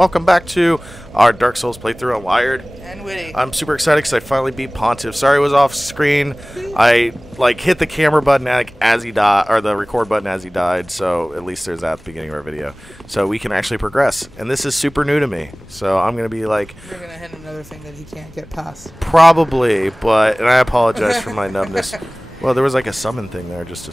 Welcome back to our Dark Souls playthrough on Wired. And witty. I'm super excited because I finally beat Pontiff. Sorry I was off screen. I like hit the camera button as he died, or the record button as he died. So at least there's that at the beginning of our video. So we can actually progress. And this is super new to me. So I'm gonna be like We're gonna hit another thing that he can't get past. probably, but and I apologize for my numbness. Well, there was like a summon thing there just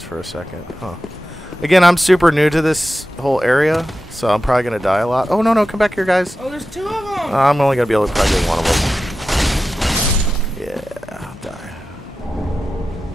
for a second. Huh. Again, I'm super new to this whole area, so I'm probably gonna die a lot. Oh no no, come back here, guys. Oh, there's two of them. I'm only gonna be able to probably get one of them. Yeah, I'll die.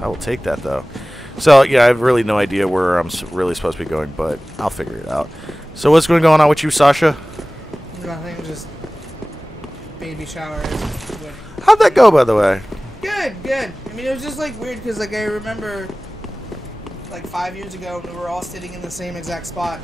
I will take that though. So yeah, I have really no idea where I'm really supposed to be going, but I'll figure it out. So what's going on with you, Sasha? Nothing, just baby showers. How'd that go, by the way? good, good. I mean, it was just like weird because like I remember like five years ago when we were all sitting in the same exact spot,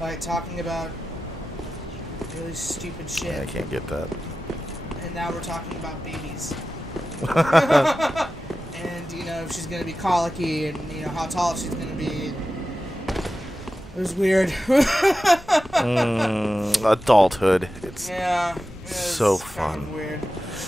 like talking about really stupid shit, I can't get that. and now we're talking about babies. and you know if she's gonna be colicky and you know how tall she's gonna be. It was weird. mm, adulthood. It's yeah. it So fun. Weird.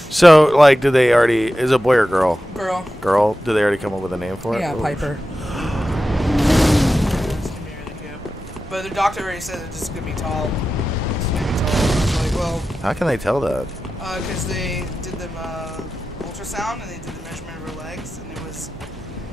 so like, do they already? Is it a boy or girl? Girl. Girl? Do they already come up with a name for it? Yeah, Ooh. Piper. But the doctor already said it's just gonna be tall. It's gonna be tall. I was like, well, How can they tell that? because they did the uh, ultrasound and they did the measurement of her legs, and it was.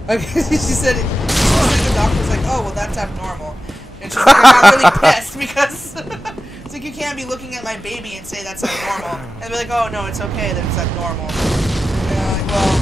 Okay, she said, it, she said the doctor was like, oh, well, that's abnormal. And she's like, I got really pissed because it's like you can't be looking at my baby and say that's abnormal, and be like, oh no, it's okay that it's abnormal. And I'm like, well,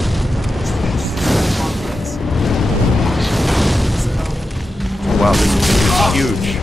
she's just really confidence. So, Wow, this is huge.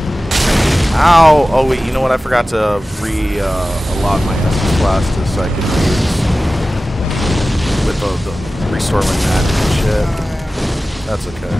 Ow! Oh wait, you know what? I forgot to re uh, allot my Estus Flasks so I can use with the, the restore my magic and shit. That's okay.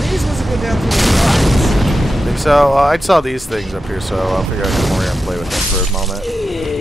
Maybe you're supposed go down to the slides. Think so? Uh, I saw these things up here, so I'll figure out come over here and play with them for a moment.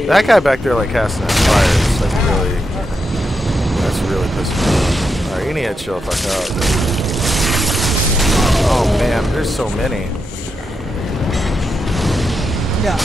That guy back there, like casting out fires, that's really, that's really pissing me off. Alright, you need to chill the fuck out. Oh man, there's so many. Yeah.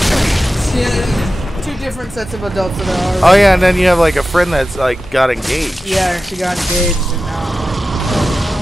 yeah. Uh, two different sets of adults that are. Oh yeah, and then you have like a friend that's like got engaged. Yeah, she got engaged and now like,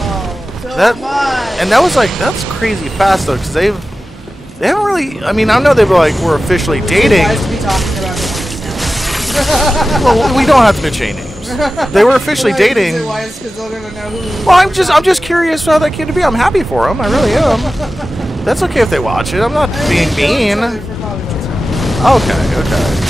oh, so That much. and that was like that's crazy fast though, because they've they haven't really. I mean, I know they were like we're officially dating. Why is we talking about it? Well, we don't have to mention names. They were officially it- dating. Why is because they're gonna know who? Well, I'm just I'm just curious how that came to be. I'm happy for them. I really am. That's okay if they watch it. I'm not I being mean. know each other for probably about two- Okay, okay.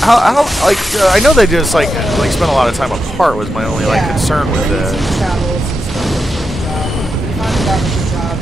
How, how like uh, I know they just like like spent a lot of time apart was my only like concern with it. he travels and stuff with his job. He finally got his job.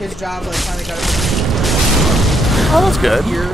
His job like finally got Oh, that's good. year.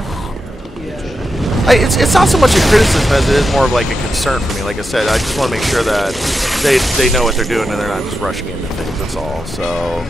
I, it's, it's not so much a criticism as it is more of like a concern for me. Like I said, I just want to make sure that they they know what they're doing and they're not just rushing into things. That's all. So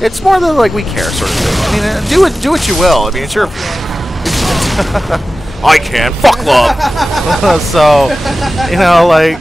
it's more than like we care sort of thing. I mean, uh, do it do what you will. I mean, it's your. I can fuck love. so you know, like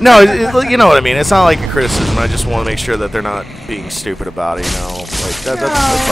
no, it, it- you know what I mean. It's not like a criticism. I just want to make sure that they're not being stupid about it. You know, like that, that's, that's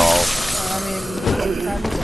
all.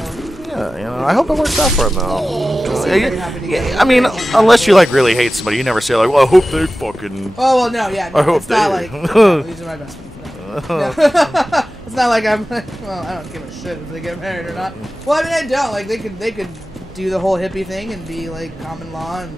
Yeah, you know, I hope it works out for him though. Yeah, very happy to get yeah, I mean, unless you like really hate somebody, you never say like, "Well, I hope they fucking." Oh well, no, yeah, no, I hope it's not like no, these are my best friends. No. it's not like I'm. Well, I don't give a shit if they get married or not. Well, I mean, I don't. Like they could, they could do the whole hippie thing and be like common law and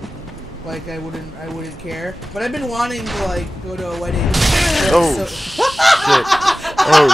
like I wouldn't, I wouldn't care. But I've been wanting to like go to a wedding. Oh So- shit! Oh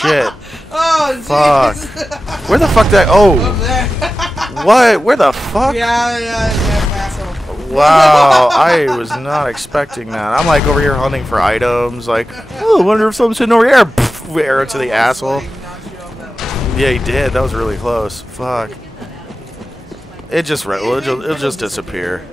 shit! oh, Fuck. jeez. Where the fuck that? Over Oh, there. what? Where the fuck? yeah, yeah, yeah, asshole. Wow, I was not expecting that. I'm like over here hunting for items. Like, oh, I wonder if someone's sitting over here. Pff, arrow to the asshole. like, knocked you off that- Yeah, he did. That was really close. Fuck. It just re- it'll it'll just disappear.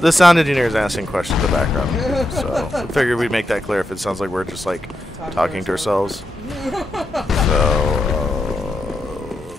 The sound engineer is asking questions in the background, so I figured we'd make that clear if it sounds like we're just like talking to ourselves. So,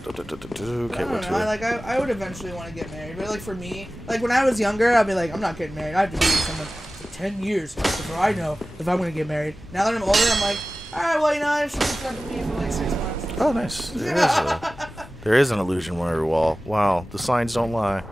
uh, don't what know. I, to? like I, I would eventually want to get married, but like for me, like when I was younger, I'd be like, I'm not getting married. I have to be with someone for ten years before I know if I'm gonna get married. Now that I'm older, I'm like, all right, well, you know, I should be fucking me for like six months. Oh, nice. There is a, There is an illusionary wall. Wow, the signs don't lie.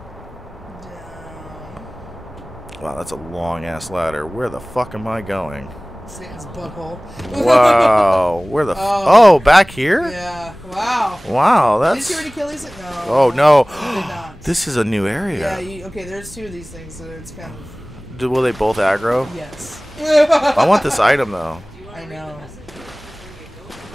Wow, that's a long ass ladder. Where the fuck am I going? Sans butthole. Wow, where the f- Oh. oh back here? yeah. Wow. Wow, that's. Did you see where Achilles? No. oh no. This is a new Yeah. area. You, okay. There's two of these things, so it's kind of Do, will they both aggro? yes. I want this item though. I know.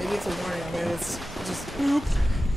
Maybe it's a warning. Maybe it's just oop.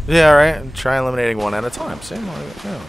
Yeah, right. And try eliminating one at a time. Same way. Yeah.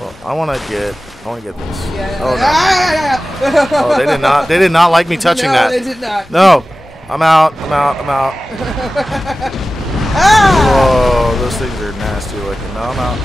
Well, I want to get. I want to get this. Yeah. Oh no. Ah! Oh, they did not. They did not like me touching no, that. they did not. No. I'm out. I'm out. I'm out. Ah! Whoa, those things are nasty looking. No, I'm out.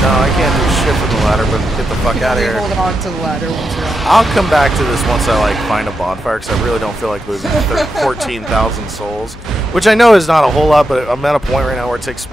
No, I can't do shit from the ladder, but get the fuck You out of here. Hold on to the ladder once you're on. I'll come back to this once I like find a bonfire because I really don't feel like losing thir- 14,000 souls, which I know is not a whole lot, but I'm at a point right now where it takes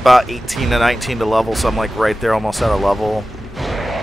about 18 to 19 to level, so I'm like right there, almost at a level.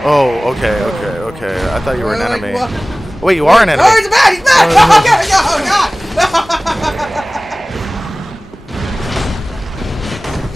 Oh, okay, okay, okay. I thought you were an enemy. Wait, you are an Oh, enemy. he's back! He's back! Oh, God! Oh, God!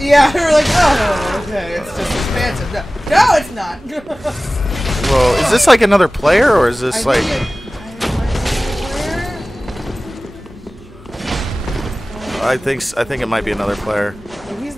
yeah, we were like, oh, okay, it's just expansive. No, no it's not. Whoa, is this like another player or is this I like? I think I think it might be another player.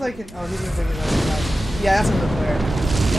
Oh, like, an, oh, he's gonna bring his other guy. Yeah, that's another player.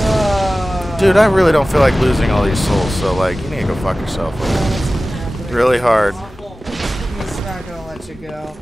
Uh, Dude, I really don't feel like losing all these souls, so like you need to go fuck yourself. no, that's not happening. Really hard. He's not gonna let you go.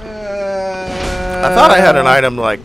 Uh, I thought I had an item like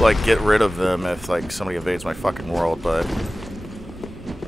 like get rid of them if like somebody invades my fucking world, but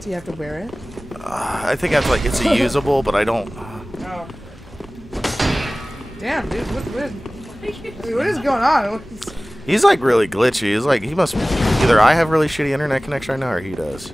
Do you have to wear it? uh, I think that's like it's a usable, but I don't. Oh. Damn, dude, what, what, what is going on? He's like really glitchy. He's like he must either I have really shitty internet connection right now or he does.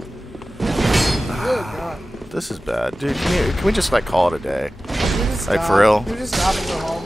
God. This is bad, dude. Can, you, can we just like call it a day? Like, stop? for real? Can we just stop and go home?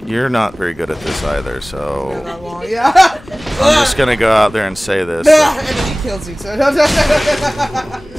Please? You're not very good at this either, so. Yeah. I'm just gonna go out there and say this. and he kills you. So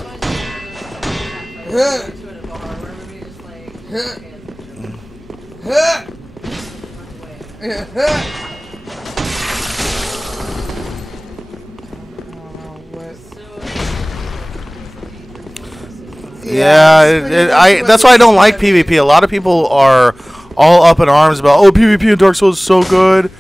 Yeah, it, it, I. That's why I don't like PvP. A lot of people are all up in arms about, oh, PvP in Dark Souls is so good,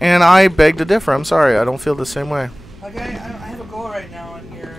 and I beg to differ. I'm sorry, I don't feel the same way. Okay, I, I have a goal right now, and you're.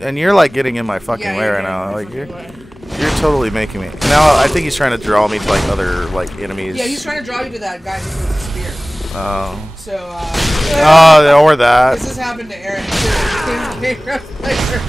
And you're like getting in my fucking yeah, way right now. Like you're, way. you're totally making me. Now I think he's trying to draw me to like other like enemies. Yeah, he's trying to draw you to that guy who throws a spear. Oh. So, uh. Oh, or that. This has happened to Aaron too. Game Game Player.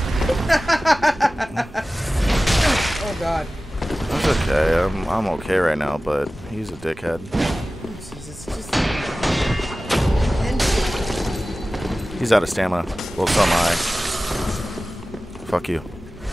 oh god. That's okay. I'm I'm okay right now, but he's a dickhead. He's out of stamina. Well, so am I. Fuck you.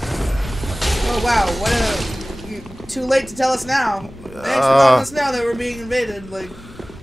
Oh wow, what a. You, too late to tell us now. Thanks for Uh. telling us now that we're being invaded. Like.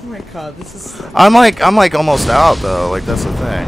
Oh my god, this is. I'm like I'm like almost out though. Like that's the thing.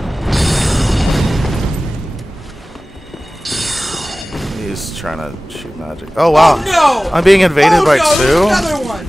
He's trying to shoot magic. Oh wow. Oh no! I'm being invaded oh, by no, two. Another one.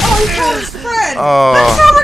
Oh, he killed his friend. Oh.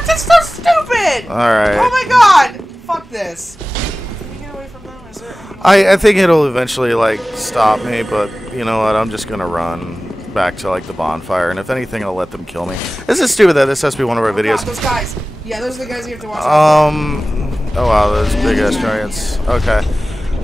That's so, that's so stupid. All right. Oh my god! Fuck this. Can we get away from them? Is there? I I think it'll eventually like stop me, but you know what? I'm just gonna run back to like the bonfire, and if anything, I'll let them kill me. This is stupid that this has to be one of our Oh, God, videos. those guys. Yeah, those are the guys you have to watch. Um. Oh wow, those big ass giants. Okay.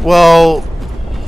Well,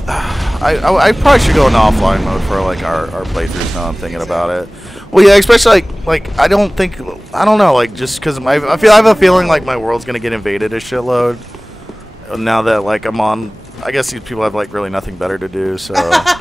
I, I I probably should go into offline mode for like our our playthroughs. Now I'm thinking about it. Well, yeah, especially like like I don't think I don't know like just because my I feel I have a feeling like my world's gonna get invaded a shitload. Now that like I'm on, I guess these people have like really nothing better to do. So.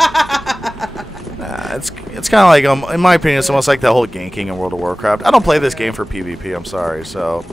Nah, it's it's kind of like um in my opinion it's almost like the whole ganking in World of Warcraft. I don't play this game for PvP. I'm sorry. So,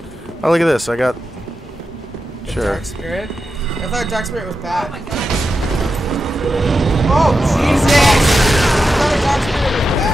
oh look at this. I got sure. Dark Spirit. I thought Dark Spirit was bad. Oh Jesus!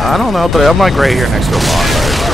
I don't know, but I'm like right here next to a bonfire. So.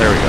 There we go.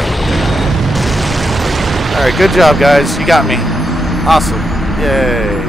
All right, right, good job, guys. You got me. Awesome. Yay.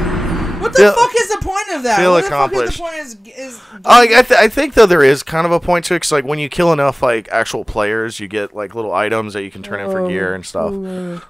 What the Feel- fuck is the point of that? feel what accomplished. the fuck is the point is, is Oh, I, I, th- I think though there is kind of a point to it, 'cause, like when you kill enough like actual players, you get like little items that you can turn in for oh, gear and stuff.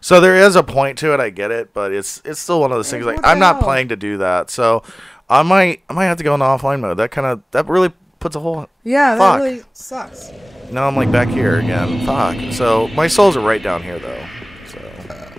So there is a point to it. I get it, but it's it's still one of those things. Like I'm not hell? playing to do that, so I might I might have to go into offline mode. That kind of that really puts a whole. yeah, that Fuck. really sucks. Now I'm like back here again. Fuck. So my souls are right down here though. So uh,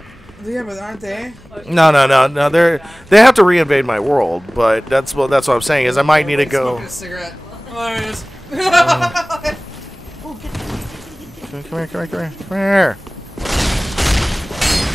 Yeah, but aren't they? no no no no they're they have to reinvade my world, but that's what that's what I'm saying is I might need to go. A cigarette. Oh, there it is. Come here, come here, come here, come here. Come here.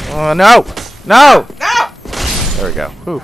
Oh, no! No! no! There we go. Whew.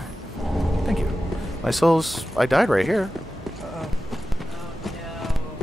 My souls... I died right here.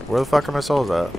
Where the fuck are my souls at?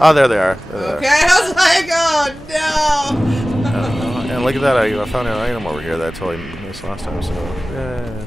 oh, there they are. There they are. Okay, I was like, oh no! Uh, and look at that. I, I found an item over here that I totally missed last time. So, yeah.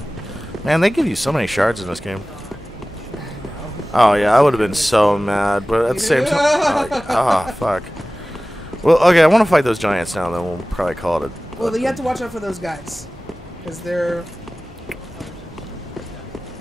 Man, they give you so many shards in this game. Oh, yeah. I would have been so mad. But at the same time... oh fuck. Well, okay. I want to fight those giants now. Then we'll probably call it a... Well, you have to watch out for those guys, because they're.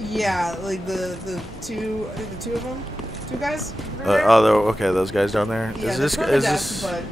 Yeah, like the the two, I think the two of them, two guys. over Uh, oh, tho- okay, those guys down there. yeah, is they're this is permadeath, this but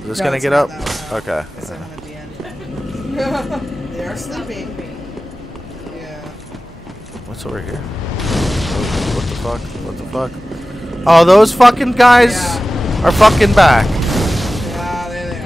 is this No, gonna get up? that one, no. Okay. I said them at the end. they are sleeping. Yeah. What's over here? Oh, What the fuck? What the fuck? Oh, those fucking guys Yeah. are fucking back. Yeah, there they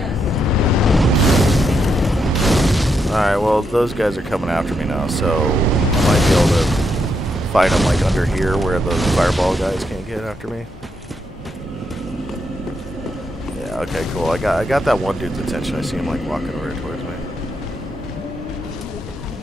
are. All right, well, those guys are coming after me now, so I might be able to fight them like under here where the fireball guys can't get after me. Yeah. Okay. Cool. I got I got that one dude's attention. I see him like walking over towards me.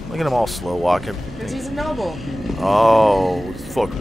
Look at him all slow walking. Because he's a noble. Oh, fuck!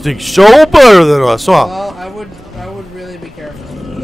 Think so better than us, huh? Well, I would, I would really be careful.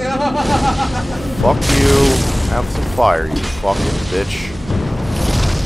Fuck you. Have some fire, you fucking bitch.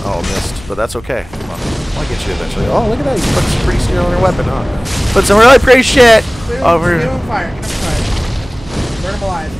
Oh, missed, but that's okay. Come on. I'll get you eventually. Oh, look at that. You put some pretty steel in your weapon, huh? Put some really pretty shit him, over. on fire. Get fire. Burn him alive.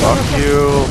Fuck you.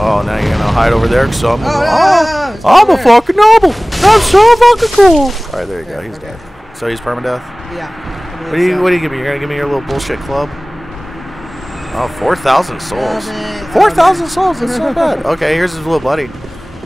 Oh, now you're gonna hide over there because I'm, Oh, no, no, no, I'm a fucking noble. I'm so fucking cool. All right, there you go. He's okay. dead. So he's permadeath. Yeah. What do you What do you give me? You're gonna give me your little bullshit club? Oh, 4,000 souls. 4,000 souls. That's not bad. Okay, here's his little buddy.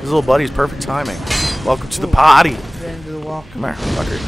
His little buddy's perfect timing. Welcome to the party. Ran into the wall. Come here, fucker.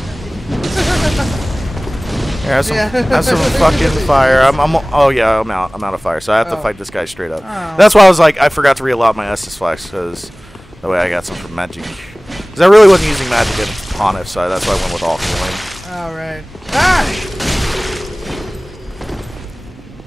Here, have some, Yeah. have some fucking fire. I'm, I'm, oh yeah, I'm out. I'm out of fire, so I have to Oh. fight this guy straight up. Oh. That's why I was like, I forgot to reallot my Estus Flask, because the way I got some from magic. Because I really wasn't using magic in Pontiff, so that's why I went with all healing. All right. Ah!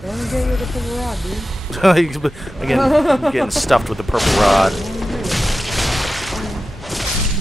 Don't get you the purple rod, dude. Again, getting stuffed with the purple rod.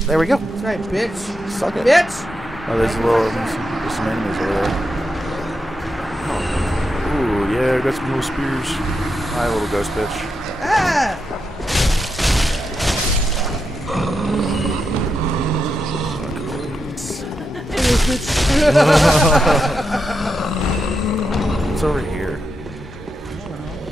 There we go. That's right, bitch. Suck it. Bitch. Oh, there's a little, there's some enemies over there. Ooh, yeah, got some little spears. Hi, little ghost bitch. Ah! it's over here?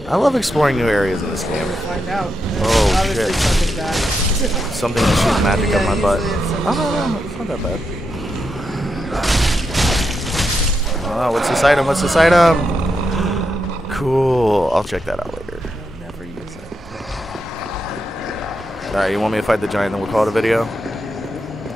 I love exploring new areas in this game. Find out. Oh, shit. Something bad. Something that shoots magic Yeah, up my butt. usually Oh, no, no, it's not that bad. Oh, what's this item? What's this item? Cool. I'll check that out later. Never use it. Alright, you want me to fight the giant, then we'll call it a video?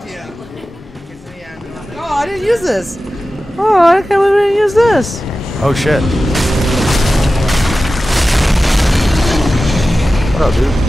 Yeah. Oh, I didn't use this. Oh, I can't believe I didn't use this. Oh shit. What up, dude?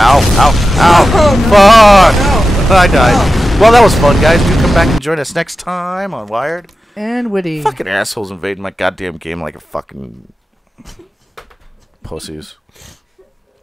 Ow, ow, ow. Oh, no. Fuck! No. I died. Well, that was fun, guys. Do come back and join us next time on Wired. And witty. Fucking assholes invading my goddamn game like a fucking pussies.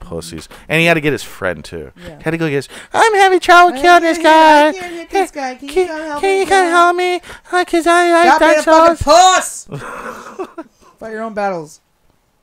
Pussies. And he had to get his friend too. Yeah. Had to go get his. I'm having trouble killing this guy. I can't hit this guy. Can you Can, come help can me, you come help me? Uh, because I like Stop being a fucking puss! Fight your own battles.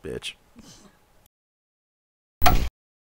Bitch.